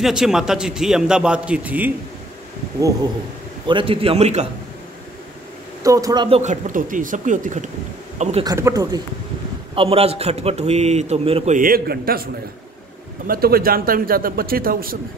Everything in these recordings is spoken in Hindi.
इतनी अच्छी माता जी थी, अहमदाबाद की थी। ओ हो हो। और रहती थी अमेरिका। तो थोड़ा अब तो खटपट होती सबकी होती खटपट। अब उनकी खटपट हो गई। अब महाराज खटपट हुई तो मेरे को एक घंटा सुनाया। मैं तो कोई जानता भी नहीं चाहता बच्चे ही था उस समय।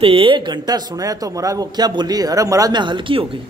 तो एक घंटा सुनाया तो महाराज वो क्या बोली, अरे महाराज, मैं हल्की हो गई।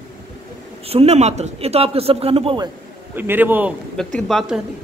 सुनने मात्र, ये तो आपके सबका अनुभव है। कोई मेरे वो व्यक्तिगत बात तो है नहीं।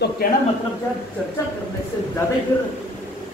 तो कहना मतलब क्या, चर्चा करने से ज़्यादा ही फिर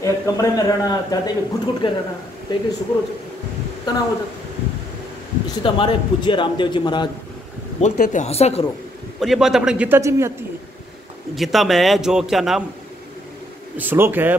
एक कमरे में रहना ज़्यादा ही घुट घुट के रहना कहीं ही शुक्र हो जाता तनाव हो जाता इसी तो हमारे पूज्य रामदेव जी महाराज बोलते थे, हंसा करो। और ये बात अपने गीता जी में आती है। गीता में जो, क्या नाम, श्लोक है,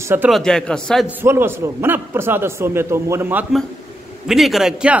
सत्रह अध्याय का, शायद सोलवा श्लोक, मना प्रसाद सौम्य तो मोन महात्मा, विनय करा क्या?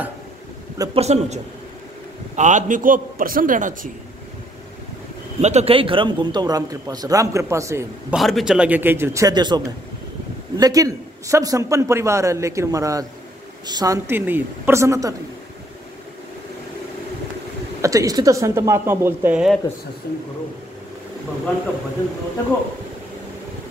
बोले प्रसन्न हो जाओ। आदमी को प्रसन्न रहना चाहिए। मैं तो कई घरों में घूमता हूँ राम कृपा से। राम कृपा से बाहर भी चला गया कई छह देशों में। लेकिन सब संपन्न परिवार है, लेकिन महाराज, शांति नहीं प्रसन्नता नहीं अच्छा इसलिए तो संत महात्मा बोलते हैं कि सत्संग करो, भगवान का भजन करो। देखो,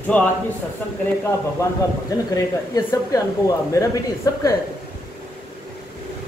जो आदमी सत्संग करेगा, भगवान का भजन करेगा, ये सबके अनुभव मेरा भी नहीं, सबका है।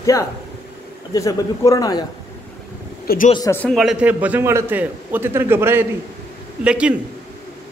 क्या? जैसे अभी कोरोना आया। तो जो सत्संग वाले थे, भजन वाले थे, वो तो इतने घबराए नहीं। लेकिन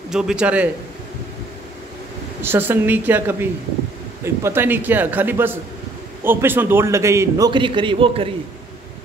जो बेचारे सत्संग नहीं किया कभी पता नहीं किया, खाली बस ऑफ़िस में दौड़ लगाई, नौकरी करी, वो करी,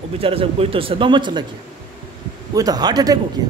वो बेचारे सब कोई तो सदमा में चला गया। कोई तो हार्ट अटैक हो गया,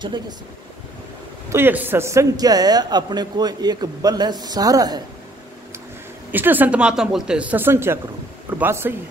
चले गए सब। तो एक सत्संग क्या है, अपने को एक बल है, सहारा है। इसलिए संत महात्मा बोलते हैं, सत्संग क्या करो? और बात सही है।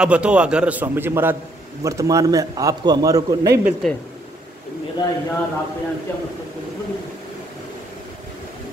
अब बताओ, अगर स्वामी जी महाराज वर्तमान में आपको हमारों को नहीं मिलते। तो मेरा यहाँ आपके यहाँ क्या मतलब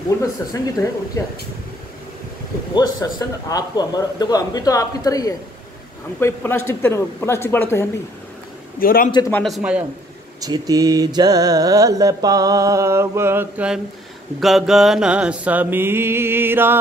बोल में सत्संग ही तो है और क्या? तो वो सत्संग आपको हमारा देखो हम भी तो आपकी तरह ही है। हम कोई प्लास्टिक तरह प्लास्टिक वाला तो है नहीं। जो रामचरित मानस में आया छिति जल पावक गगन समीरा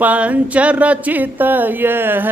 पंच रचित यह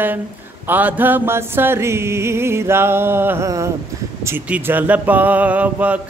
छिति जल पावक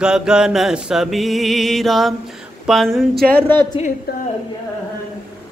गगन समीरा पंच रचित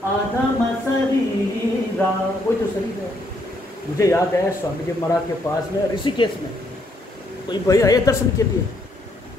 आधम शरीरा। कोई तो शरीर है, मुझे याद है स्वामी जी महाराज के पास में, ऋषिकेश में, कोई भाई आए दर्शन के लिए।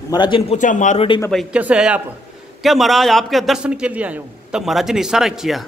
महाराज जी ने पूछा, मारवाड़ी में भाई कैसे आए आप? क्या महाराज, आपके दर्शन के लिए आए हो। तब महाराज जी ने इशारा किया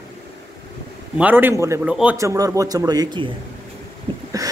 मारवाड़ी में बोले, बोलो, ओ चमड़ो और वो चमड़ो एक ही है.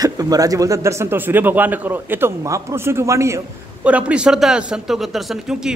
तो महाराज जी बोलते दर्शन तो सूर्य भगवान ने करो, ये तो महापुरुषों की वाणी है और अपनी श्रद्धा है संतों का दर्शन, क्योंकि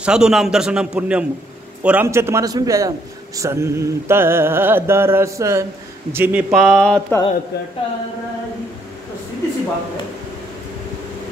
साधु नाम दर्शनम पुण्यम, और रामचरित मानस में भी आया संत दर्शन, जिमी पातक तो सीधी सी बात है,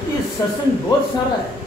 ये सत्संग बहुत सारा है।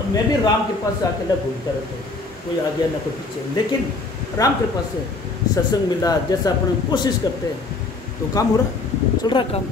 अब मैं भी राम के पास से अकेला घूमता रहता हूँ। कोई आ गया ना कोई पीछे। लेकिन राम कृपा से सत्संग मिला जैसा अपन कोशिश करते हैं तो काम हो रहा चल रहा काम।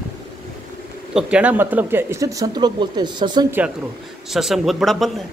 तो कहना मतलब क्या इसलिए तो संत लोग बोलते हैं सत्संग क्या करो? सत्संग बहुत बड़ा बल है।